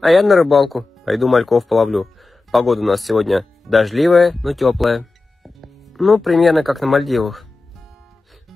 А я на рыбалку. Пойду мальков половлю. Погода у нас сегодня дождливая, но теплая. Ну, примерно как на Мальдивах.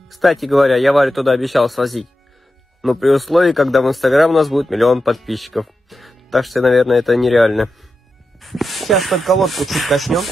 Кстати говоря, я Варю туда обещал свозить. Но при условии, когда в Инстаграм у нас будет миллион подписчиков. Так что, наверное, это нереально. Сейчас только лодку чуть качнем.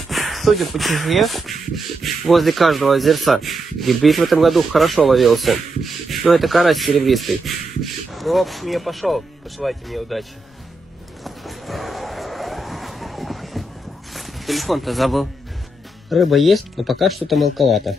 Судя по чешуе, возле каждого озерца гибрид в этом году хорошо ловился. Но это карась серебристый. Ну, в общем, я пошел. Пожелайте мне удачи. Телефон-то забыл. Рыба есть, но пока что-то мелковато.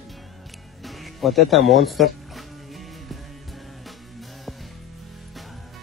Вот это монстр.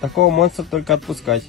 Такого монстра только отпускать.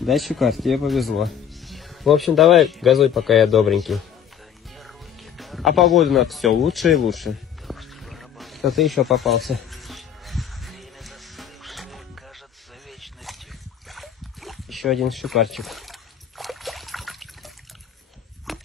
Да, щукар, тебе повезло. В общем, давай газуй, пока я добренький. А погода у нас все лучше и лучше. Кто-то еще попался. Еще один щукарчик.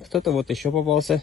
Кто-то вот еще попался.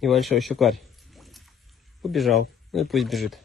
Небольшой щукарь. Убежал. Ну и пусть бежит.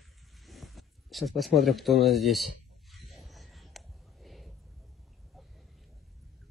Сейчас посмотрим, кто у нас здесь.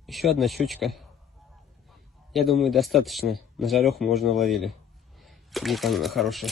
Еще одна щучка. Я думаю, достаточно. На жарех мы уже наловили. Там она хорошая.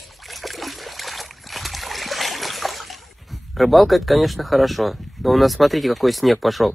Рыбалка это, конечно, хорошо. Но у нас, смотрите, какой снег пошел.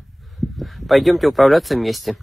Пойдемте управляться вместе.